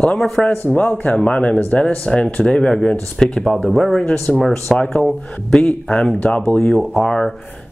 Hello my friends and welcome, my name is Denys and today we are going to speak about the very interesting motorcycle BMW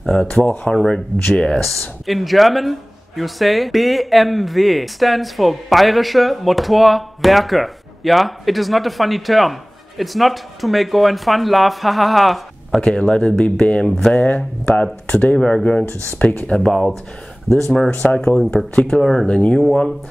R1200 GS. In German, you say BMW stands for Bayerische Motorwerke. Yeah, it is not a funny term. It's not to make go and fun, laugh, ha ha ha. Okay, let it be BMW, but today we are going to speak about this motorcycle in particular, the new one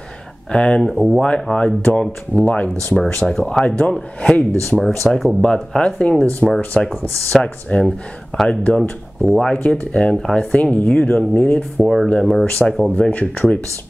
and why I don't like this motorcycle. I don't hate this motorcycle, but I think this motorcycle sucks and I don't like it and I think you don't need it for the motorcycle adventure trips.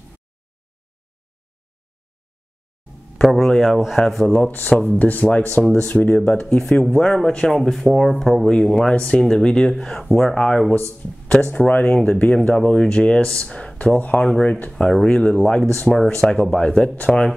Probably I will have lots of dislikes on this video, but if you were my channel before, probably you might seen the video where I was test riding the BMW GS 1200. I really liked this motorcycle by that time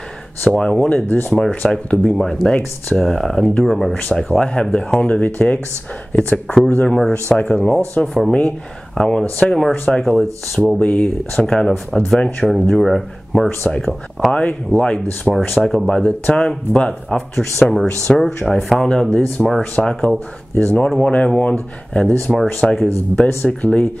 so I wanted this motorcycle to be my next uh, enduro motorcycle. I have the Honda VTX, it's a cruiser motorcycle, and also for me, I want a second motorcycle, it will be some kind of adventure enduro motorcycle. I like this motorcycle by that time, but after some research, I found out this motorcycle is not what I want, and this motorcycle is basically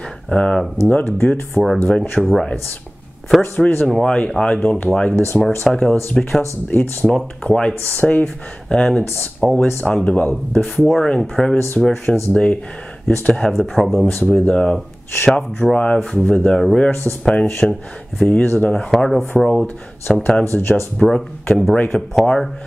uh, not good for adventure rides. First reason why I don't like this motorcycle is because it's not quite safe and it's always undeveloped. Before in previous versions they used to have the problems with the shaft drive, with the rear suspension. If you use it on a hard off-road, sometimes it just broke, can break apart.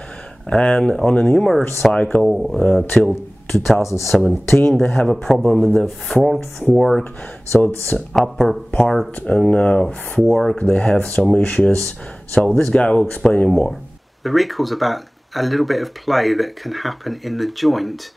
And on a new motorcycle uh, till 2017 they have a problem with the front fork so it's upper part and uh, fork they have some issues so this guy will explain you more the recall's about a little bit of play that can happen in the joint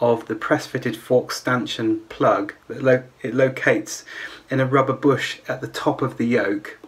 of the press fitted fork stanchion plug that lo it locates in a rubber bush at the top of the yoke.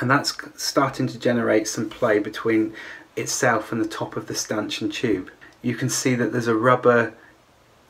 And that's starting to generate some play between itself and the top of the stanchion tube. You can see that there's a rubber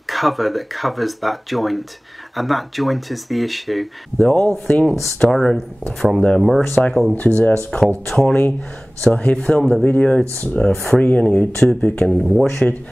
cover that covers that joint and that joint is the issue. The whole thing started from the motorcycle enthusiast called Tony. So he filmed the video. It's uh, free on YouTube. You can watch it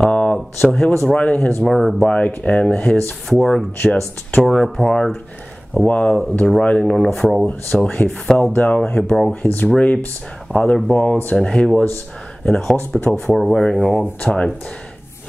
uh, so he was riding his motorbike and his fork just torn apart while the riding on the road. so he fell down he broke his ribs other bones and he was in a hospital for a very long time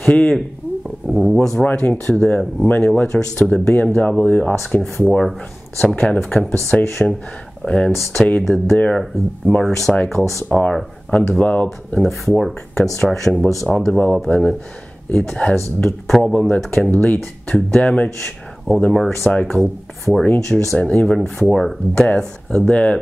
he was writing to the many letters to the BMW asking for some kind of compensation and state that their motorcycles are undeveloped and the fork construction was undeveloped and it has the problem that can lead to damage of the motorcycle for injuries and even for death. The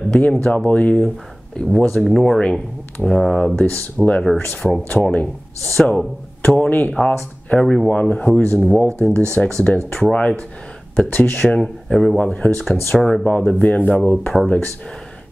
BMW was ignoring uh, these letters from Tony. So Tony asked everyone who is involved in this accident to write petition, everyone who is concerned about the BMW products.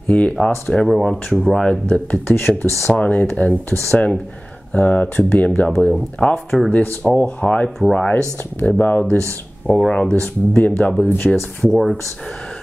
He asked everyone to write the petition, to sign it, and to send uh, to BMW. After this all hype raised about this all around this BMW GS forks,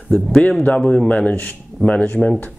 the BMW managed management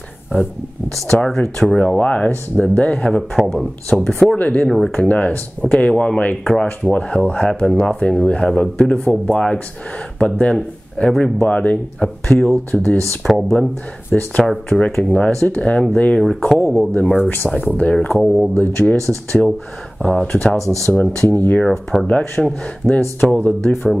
uh, started to realize that they have a problem. So before they didn't recognize, okay, one might crashed, what hell happened? Nothing. We have a beautiful bikes, but then everybody appeal to this problem. They start to recognize it and they recall all the motorcycle. They recall all the GS till uh, 2017 year of production. They installed a different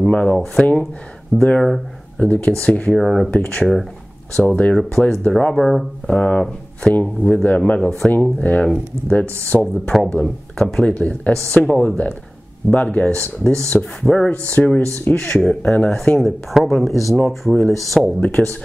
metal thing there, as you can see here on a picture so they replaced the rubber uh, thing with the metal thing and that solved the problem completely. As simple as that. But guys, this is a very serious issue and I think the problem is not really solved because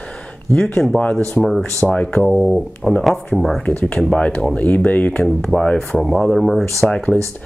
you can buy this motorcycle on the aftermarket. You can buy it on eBay, you can buy from other motorcyclists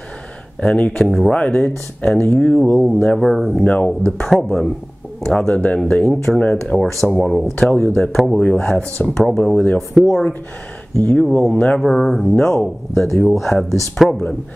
and you can ride it and you will never know the problem other than the internet or someone will tell you that probably you have some problem with your fork you will never know that you will have this problem.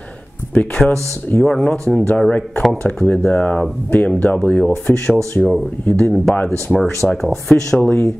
Because you are not in direct contact with uh, BMW officials you you didn't buy this motorcycle officially.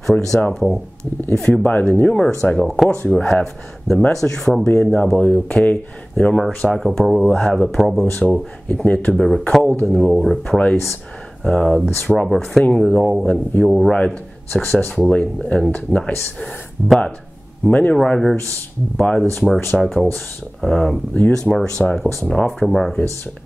For example, if you buy the new motorcycle, of course you will have the message from BMW, okay, your motorcycle probably will have a problem, so it need to be recalled and will replace uh, this rubber thing and all, and you'll ride successfully and nice. But many riders buy these motorcycles, um, used motorcycles in aftermarkets,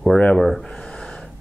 wherever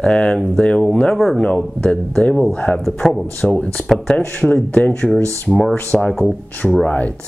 and they will never know that they will have the problem. So it's potentially dangerous motorcycle to ride.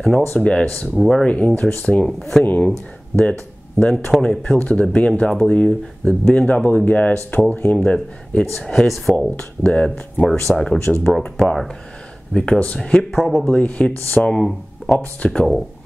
And also, guys, very interesting thing that then Tony appealed to the BMW. The BMW guys told him that it's his fault that motorcycle just broke apart because he probably hit some obstacle.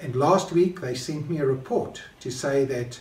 And last week they sent me a report to say that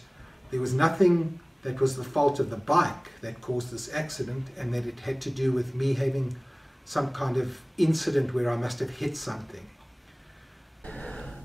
there was nothing that was the fault of the bike that caused this accident and that it had to do with me having some kind of incident where I must have hit something.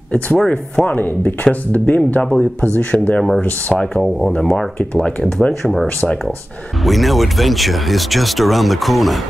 It's very funny because the BMW positioned their motorcycle on the market like adventure motorcycles. We know adventure is just around the corner.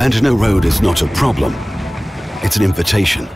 And no road is not a problem. It's an invitation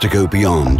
to go beyond,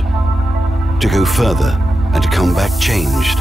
to go further, and to come back changed.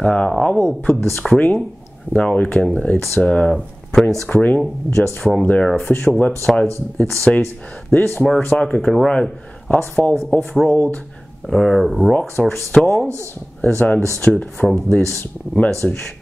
Uh, I will put the screen. Now you can, it's a print screen just from their official website. It says this motorcycle can ride asphalt, off-road, uh, rocks or stones, as I understood from this message.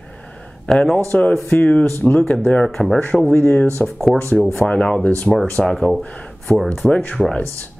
And also, if you look at their commercial videos, of course, you'll find out this motorcycle for adventure rides.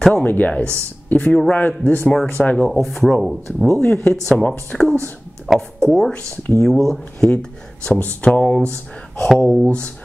Tell me, guys, if you ride this motorcycle off road, will you hit some obstacles? Of course, you will hit some stones, holes,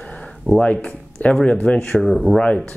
like every adventure ride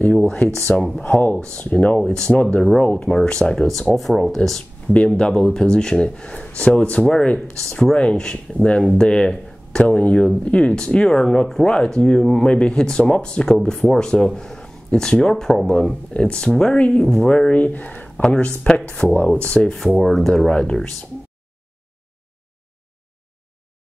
you will hit some holes you know it's not the road motorcycle it's off-road as BMW positioning so it's very strange then they're telling you you, you are not right you maybe hit some obstacle before so it's your problem. It's very, very unrespectful, I would say, for the riders.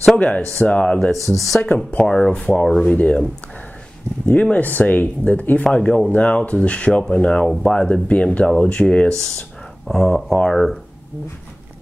So guys, uh, that's the second part of our video. You may say that if I go now to the shop and I'll buy the BMW GS uh, R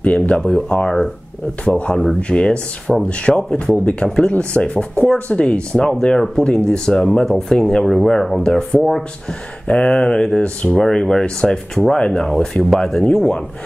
BMW R 1200 GS from the shop, it will be completely safe. Of course it is. Now they're putting this uh, metal thing everywhere on their forks and it is very very safe to ride now if you buy the new one.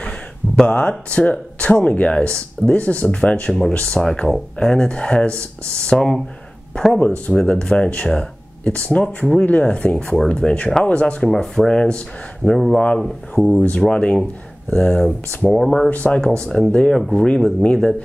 But uh, tell me guys, this is adventure motorcycle and it has some problems with adventure. It's not really I think for adventure. I was asking my friends and everyone who is riding uh, smaller motorcycles, and they agree with me that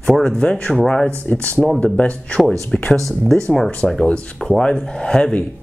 for adventure rides it's not the best choice because this motorcycle is quite heavy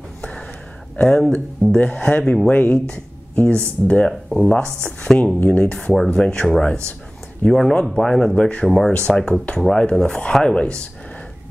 and the heavy weight is the last thing you need for adventure rides. You are not buying adventure motorcycle to ride on highways.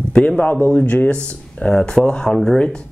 BMW GS uh, 1200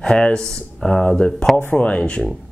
has uh, the powerful engine.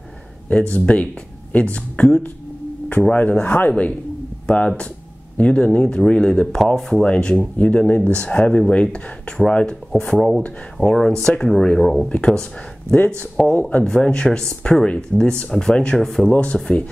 It's big. It's good to ride on a highway, but you don't need really the powerful engine, you don't need this heavy weight to ride off road or on secondary road because that's all adventure spirit, this adventure philosophy.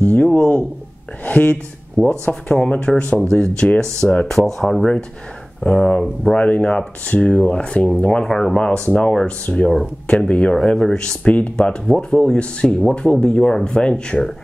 You will hit lots of kilometers on this GS uh, 1200. Uh, riding up to I think 100 miles an hour so your, can be your average speed but what will you see what will be your adventure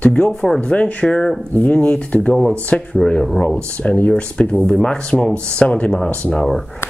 to go for adventure, you need to go on secondary roads, and your speed will be maximum 70 miles an hour,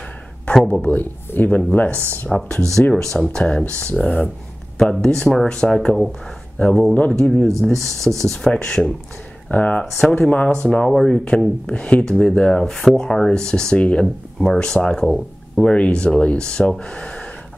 probably even less, up to zero sometimes. Uh, but this motorcycle uh, will not give you this satisfaction. Uh, 70 miles an hour you can hit with a 400cc motorcycle very easily. So.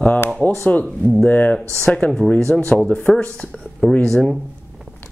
Uh, also, the second reason, so the first reason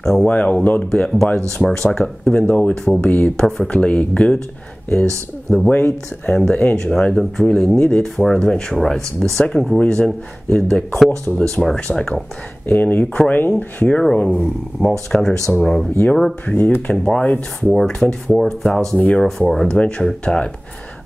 uh, why I will not buy the smart cycle even though it will be perfectly good is the weight and the engine. I don't really need it for adventure rides. The second reason is the cost of this motorcycle in Ukraine here on most countries around Europe you can buy it for 24,000 euro for adventure type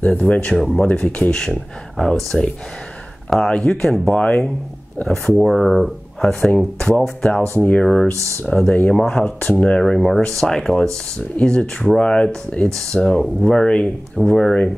the adventure modification, I would say. Uh, you can buy uh, for I think 12,000 euros uh, the Yamaha Tenere motorcycle. It's easy to ride. It's a very very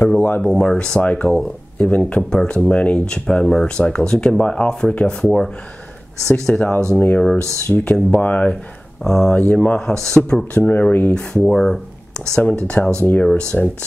reliable motorcycle even compared to many Japan motorcycles. You can buy Africa for 60,000 euros. You can buy uh, Yamaha Super Tenere for 70,000 euros and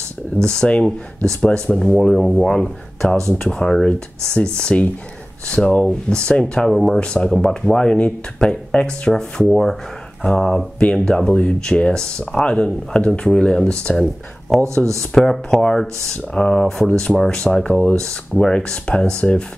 the same displacement volume 1200 cc so the same type of motorcycle but why you need to pay extra for uh, BMW GS I don't I don't really understand. Also the spare parts uh, for this motorcycle is very expensive.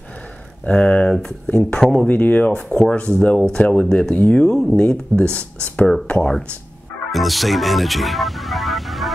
And in promo video of course they will tell you that you need this spare parts. In the same energy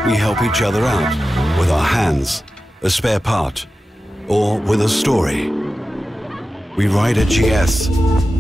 we help each other out with our hands a spare part or with a story we ride a GS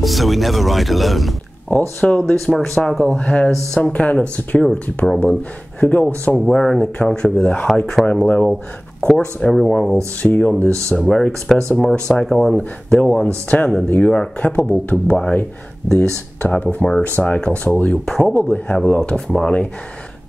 so we never ride alone also, this motorcycle has some kind of security problem. If you go somewhere in a country with a high crime level, of course everyone will see you on this uh, very expensive motorcycle and they will understand that you are capable to buy this type of motorcycle. So you probably have a lot of money.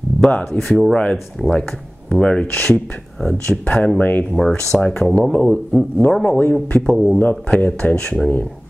But if you ride like very cheap uh, Japan-made motorcycle, normally, normally people will not pay attention on you.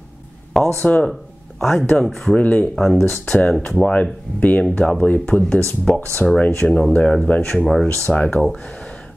Also, I don't really understand why BMW put this boxer engine on their adventure motorcycle.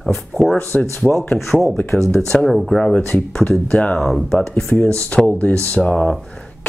Of course, it's well controlled because the center of gravity put it down, but if you install this uh,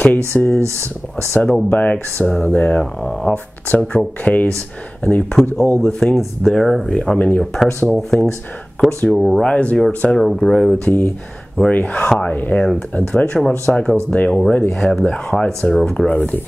cases, saddlebags, uh, the off central case, and you put all the things there, I mean your personal things, of course you rise your center of gravity very high and adventure motorcycles they already have the high center of gravity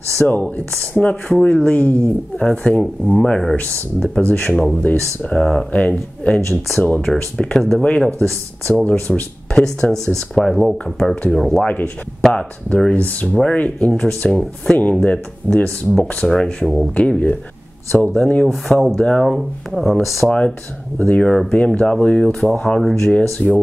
so it's not really I think matters the position of these uh, en engine cylinders because the weight of these cylinders with pistons is quite low compared to your luggage. But there is very interesting thing that this boxer engine will give you so then you fell down on the side with your BMW 1200 GS, you'll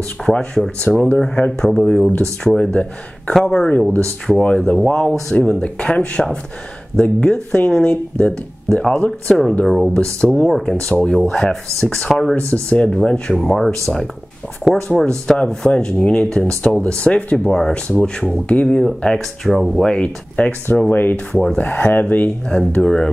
scratch your cylinder head, probably you'll destroy the cover, you'll destroy the valves, even the camshaft. The good thing in it that the other cylinder will be still working, so you'll have 600cc adventure motorcycle. Of course, for this type of engine, you need to install the safety bars, which will give you extra weight, extra weight for the heavy enduro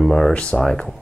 motorcycle.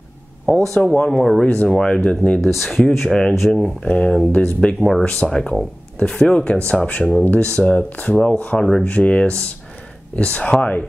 Also, one more reason why you don't need this huge engine and this big motorcycle. The fuel consumption on this uh, 1200 GS is high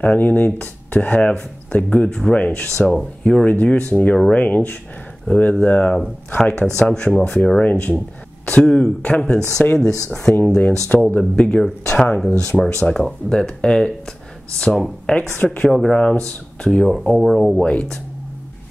and you need to have the good range. So you're reducing your range with the high consumption of your engine. To compensate this thing, they installed a bigger tank on this motorcycle that add some extra kilograms to your overall weight.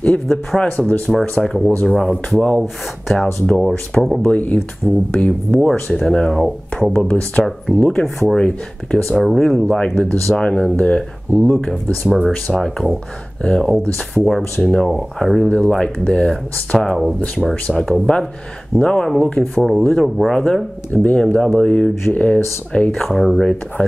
If the price of this motorcycle was around $12,000, probably it would be worth it and I'll probably start looking for it because I really like the design and the look of this motorcycle. Uh, all these forms, you know, I really like the style of this motorcycle. But now I'm looking for a little brother, BMW GS 800. I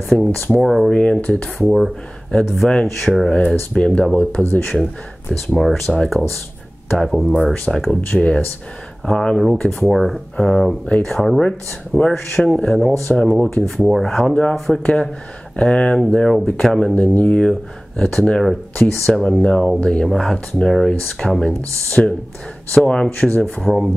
think it's more oriented for adventure as BMW position this motorcycles type of motorcycle GS. I'm looking for um, 800 version and also I'm looking for Honda Africa and there will be coming the new uh, Tenere T7 now. The Yamaha Tenere is coming soon. So I'm choosing from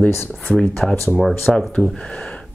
these three types of motorcycle to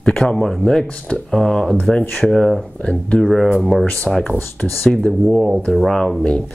become my next uh, adventure enduro motorcycles to see the world around me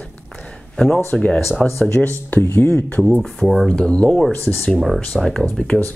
and also guys I suggest to you to look for the lower cc motorcycles because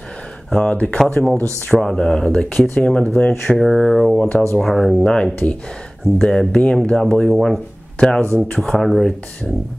uh, the Ducati Strada, the KTM Adventure 1190, the BMW 1200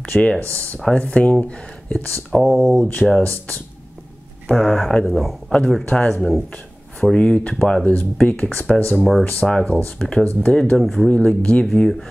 GS. I think it's all just, uh, I don't know, advertisement for you to buy these big expensive motorcycles because they don't really give you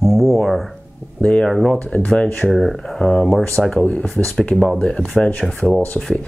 more they are not adventure uh, motorcycle if we speak about the adventure philosophy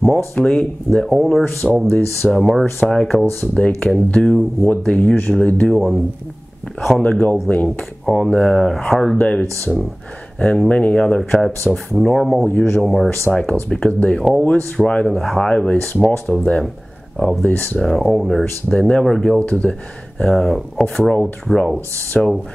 mostly the owners of these uh, motorcycles they can do what they usually do on Honda Goldwing, on uh, Harley Davidson, and many other types of normal usual motorcycles because they always ride on the highways, most of them of these uh, owners. They never go to the uh, off-road roads. So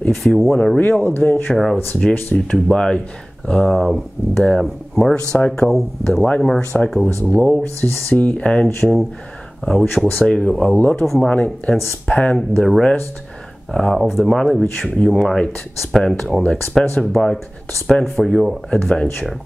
if you want a real adventure, I would suggest you to buy um, the motorcycle, the light motorcycle with low cc engine, uh, which will save you a lot of money and spend the rest uh, of the money which you might spend on an expensive bike to spend for your adventure.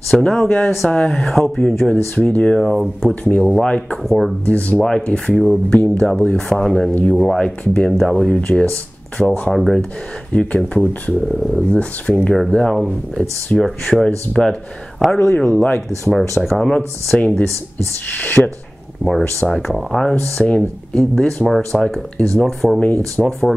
So now guys, I hope you enjoyed this video. Put me like or dislike if you're BMW fan and you like BMW GS 1200 you can put uh, this finger down. It's your choice but I really, really like this motorcycle. I'm not saying this is shit motorcycle. I'm saying it, this motorcycle is not for me. It's not for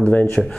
adventure.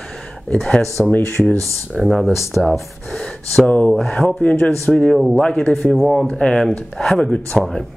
It has some issues and other stuff. So I hope you enjoyed this video. Like it if you want and have a good time